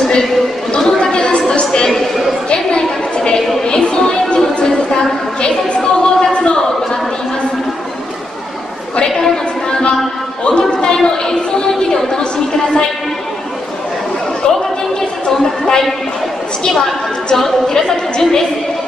音の架け橋として県内各地で演奏演技を通じた警察広報活動を行っています。これからの時間は音楽隊の演奏演技でお楽しみください。福岡県警察音楽隊指揮は局長寺崎淳です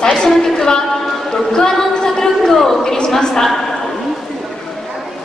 最初の曲はロックアナウンサクロックをお送りしました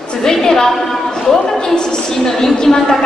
続いては福岡県出身の人気漫画家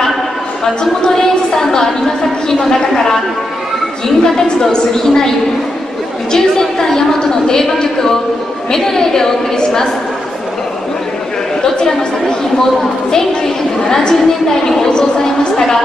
松本零士さんのアニメ作品の中から「銀河鉄道999宇宙戦艦ヤマト」のテーマ曲をメドレーでお送りします。どちらの作品も1970年代に放送されましたが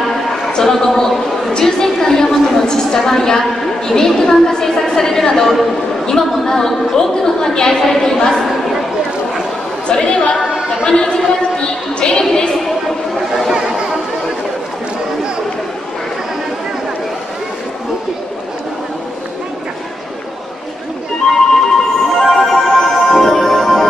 その後も宇宙戦艦ヤマトの実写版やリメイク版が制作されるなど今もなお多くのファンに愛されています。それではジャパニーズグラフィティ12です「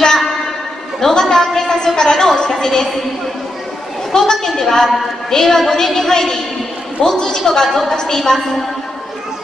ちは。能形警察署からのお知らせです。福岡県では令和5年に入り交通事故が増加しています。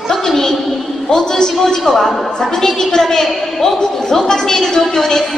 特に交通死亡事故は昨年に比べ大きく増加している状況です。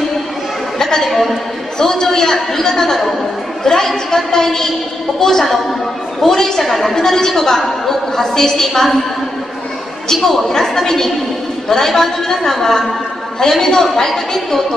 中でも早朝や夕方など暗い時間帯に歩行者の高齢者が亡くなる事故が多く発生しています。事故を減らすためにドライバーの皆さんは早めのライト点灯と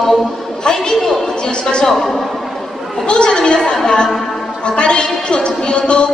ハイビームを活用しましょう。歩行者の皆さんは明るい服の着用と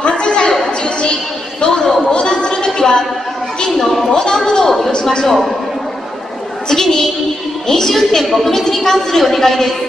反射材を活用し道路を横断するときは付近の横断歩道を利用しましょう次に飲酒運転撲滅に関するお願いです。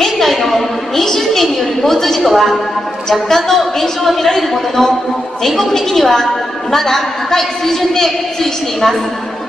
現在の飲酒運転による交通事故は若干の減少は見られるものの全国的には未だ高い水準で推移しています。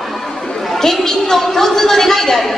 県民の共通の願いである。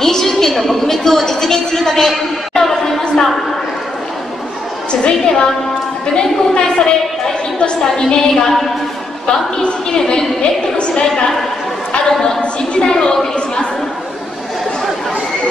飲酒運転の撲滅を実現するため。ありがとうございました。続いては昨年公開され大ヒットしたアニメ映画「ワンピースフィルムレッドの主題歌アドの新時代をお送りします。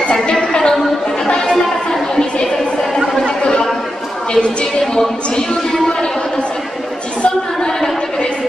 作曲家の中田康隆さんにより制作されたこの曲は劇中でも重要な役割を果たす疾走感のある楽曲です。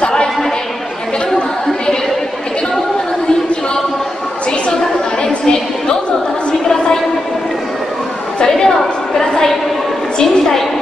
爽やかで躍動感吹奏楽のアレンジでどうぞお楽しみください。それではお聴きください。新時代「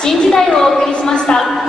新時代をお送りしました。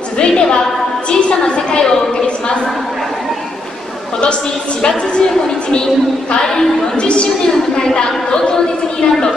続いては小さな世界をお送りします。今年4月15日に開園40周年を迎えた東京ディズニーランド。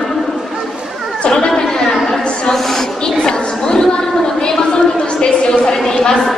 その中にあるアトラクション「インザ・スモール・ワールド」のテーマソングとして使用されています。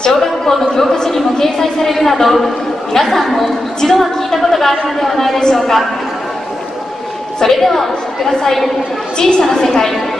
小学校の教科書にも掲載されるなど皆さんも一度は聞いたことがあるのではないでしょうか。それではお聴きください。小さな世界。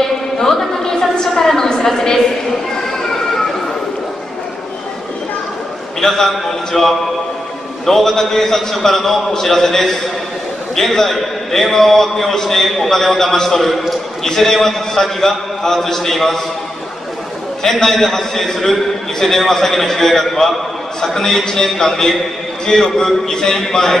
偽電話詐欺の被害額は昨年1年間で9億2000万円。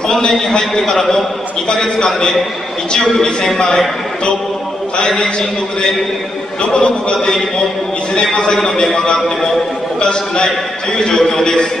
本年に入ってからの2ヶ月間で1億2000万円と大変深刻でどこのご家庭にも偽電話詐欺の電話があってもおかしくないという状況です。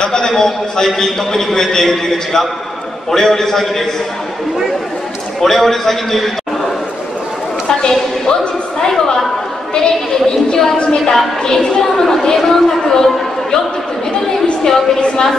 中でも最近特に増えている手口がオレオレ詐欺です。オレオレ詐欺というとさて本日最後はテレビで人気を集めた刑事ドラマのテーマ音楽を4曲メドレーにしてお送りします。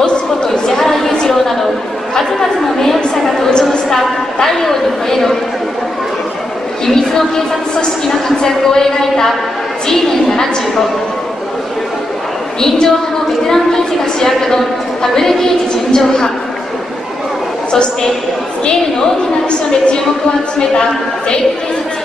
ボスこと石原裕次郎など数々の名役者が登場した「太陽にほえろ」秘密の警察組織の活躍を描いた「G 年75」人情派のベテラン刑事が主役の「タブレ刑事純情派」そしてスケールの大きなアクションで注目を集めた「西部警察」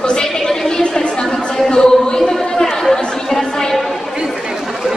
個性的な選手たちの活躍を思い浮かべながらお楽しみください。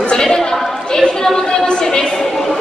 それでは刑事ドラマテーマ集です。